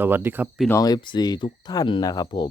สวัสดีครับพี่น้อง FC ทุกท่านนะครับผม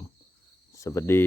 สวัสดี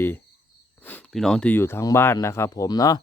พี่น้องที่อยู่ทางบ้านนะครับผมเนาะ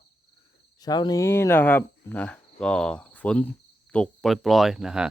เช้านี้นะครับนะก็ฝนตกปล่อยๆนะฮะ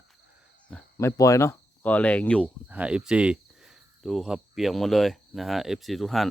นะไม่ปล่อยเนาะก็แรงอยู่นะฮะ FC ดูครับเปียกหมดเลยนะฮะ FC ทุกท่าน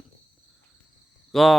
ก็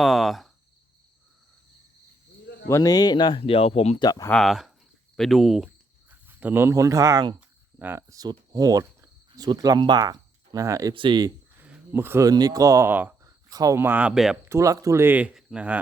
วันนี้นะ เดี๋ยวผมจะพาไปดูถนนหนทางนะสุดโหด สุดลำบากนะฮะ FC เมื่อคืนนี้ก็เข้ามาแบบทุลักทุเลนะฮะ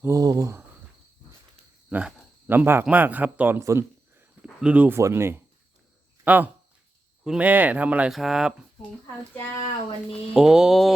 โอ้นะลำบากมากครับตอนฝนฤดูฝนนี่ เอ้าคุณแม่ทำอะไรครับ หุงข้าวเจ้าวันนี้โอ้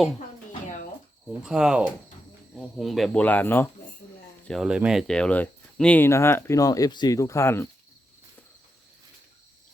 แช่ข้าวเหนียวหุงข้าวโอ้หุงแบบโบราณเนาะ แบบโบราณแจ๋วเลยแม่แจ๋วเลย นี่นะฮะ พี่น้อง FC ทุกท่าน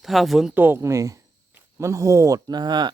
ถ้าฝนตกนี่ มันโหดนะฮะ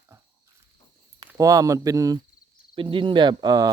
เพราะว่ามันเป็นเป็นดินแบบเอ่อ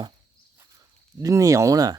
ดินเหนียวนะ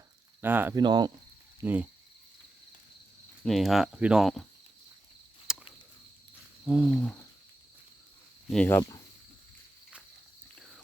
นะฮะพี่น้องนี่นี่ฮะพี่น้องอนี่ครับ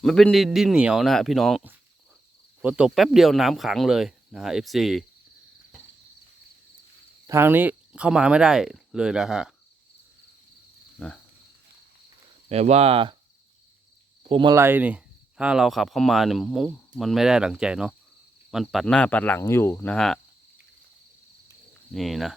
มันเป็นดินดินเหนียวนะฮะพี่น้องฝนตกแป๊บเดียวน้ำขังเลยนะฮะ FC ทางนี้เข้ามาไม่ได้เลยนะฮะ แบบว่าพวงมาลัยนี่ ถ้าเราขับเข้ามาเนี่ยมุมันไม่ได้หลังใจเนาะมันปัดหน้าปัดหลังอยู่นะฮะนี่นะ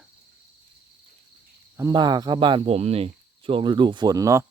ลำบากครับบ้านผมนี่ ช่วงฤดูฝนเนาะ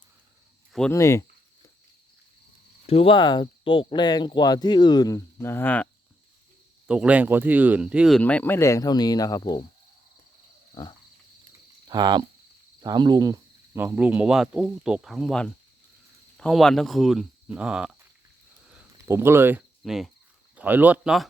ฝนนี่ ถือว่าตกแรงกว่าที่อื่นนะฮะตกแรงกว่าที่อื่น ที่อื่นไม่ไม่แรงเท่านี้นะครับผมถามถามลุง เนาะลุงบอกว่าโอ้ตกทั้งวัน ทั้งวันทั้งคืนอ่าผมก็เลยนี่ ถอยรถเนาะ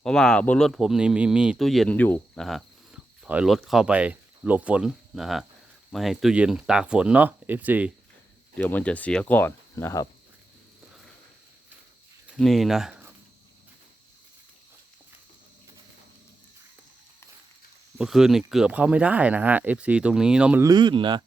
เพราะว่าบนรถผมนี่มีมีตู้เย็นอยู่นะฮะถอยรถเข้าไปหลบฝนนะฮะไม่ให้ตู้เย็นตากฝนเนาะ FC เดี๋ยวมันจะเสียก่อนนะครับ นี่นะเมื่อคืนนี่เกือบเข้าไม่ได้นะฮะ FC ตรงนี้เนาะมันลื่นนะนะ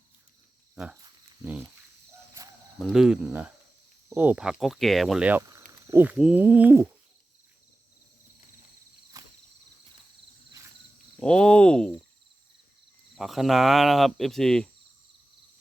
นี่ มันลื่นนะ โอ้ ผักก็แก่หมดแล้ว โอ้โห โอ้ ผักคะน้านะครับ FC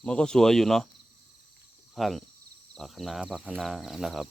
มันก็สวยอยู่เนาะท่านผักคะน้าผักคะน้านะครับ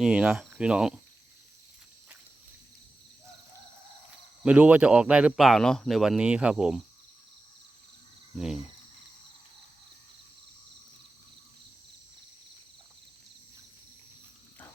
นี่นะพี่น้อง ไม่รู้ว่าจะออกได้หรือเปล่าเนาะในวันนี้ครับผม นี่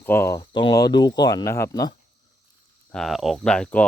ก็ต้องรอดูก่อนนะครับเนาะถ้าออกได้ก็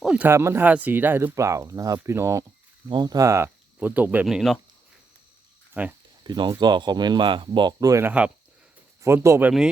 โอ้ยถามันทาสีได้หรือเปล่านะครับ พี่น้องเนาะถ้าฝนตกแบบนี้เนาะให้พี่น้องก็คอมเมนต์มาบอกด้วยนะครับ ฝนตกแบบนี้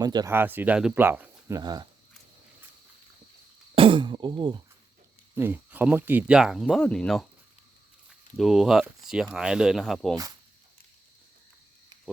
มันจะทาสีได้หรือเปล่านะฮะโอ้นี่เขามากรีดยางบ้านี่เนาะดูฮะเสียหายเลยนะครับผม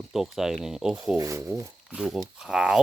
นตกใส่นี่ โอ้โห ดูขาว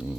นี่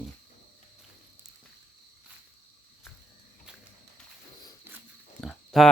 อะถ้า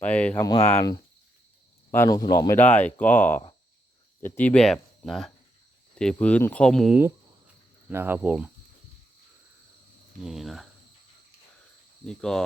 ไปทำงานบ้านลงถนอมไม่ได้ก็จะตีแบบนะเทพื้นข้อหมูนะครับผม นี่นะ นี่ก็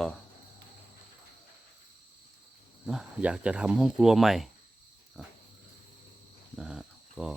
นะอยากจะทำห้องครัวใหม่นะฮะก็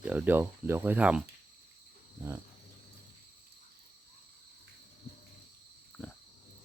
เดี๋ยวเดี๋ยวเดี๋ยวค่อยทำนะ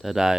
ถ้าได้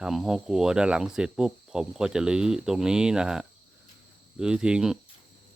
ทำห้องครัวด้านหลังเสร็จปุ๊บผมก็จะรื้อตรงนี้นะฮะรื้อทิ้ง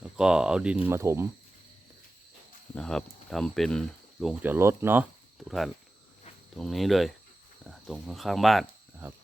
แล้วก็เอาดินมาถมนะครับทำเป็นโรงจอดรถเนาะทุกท่านตรงนี้เลย ตรงข้างบ้านนะครับ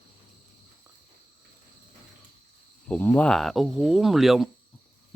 ผมว่า โอ้โหเหลียว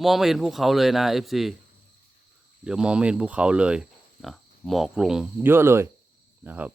มองไม่เห็นภูเขาเลยนะเอฟซีเดี๋ยวมองไม่เห็นภูเขาเลยนะหมอกลงเยอะเลยนะครับ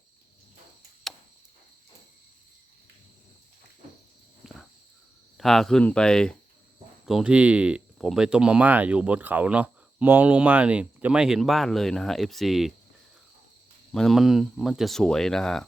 ถ้าขึ้นไปตรงที่ผมไปต้มมาม่าอยู่บนเขาเนาะมองลงมานี่ จะไม่เห็นบ้านเลยนะฮะเอฟซีมันมันมันจะสวยนะฮะ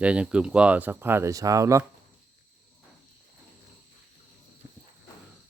ยายยังกึมก็ซักผ้าแต่เช้าเนาะ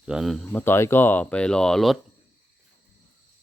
ส่วนมาต่อยก็ไปรอรถ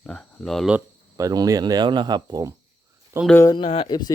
นะรอรถไปโรงเรียนแล้วนะครับผมต้องเดินนะฮะ FC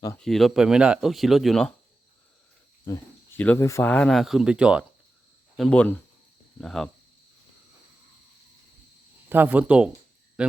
เนาะขี่รถไปไม่ได้โอ้ขี่รถอยู่เนาะขี่รถไฟฟ้านะขึ้นไปจอดด้านบนนะครับ ถ้าฝนตก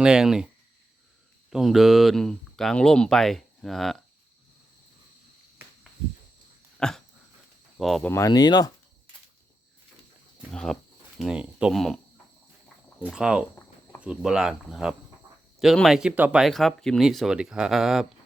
แรงๆนี่ ต้องเดินกลางร่มไปนะฮะ ก็ประมาณนี้เนาะนะครับ นี่ต้มหุงข้าวสูตรโบราณนะครับ เจอกันใหม่คลิปต่อไปครับ คลิปนี้สวัสดีครับ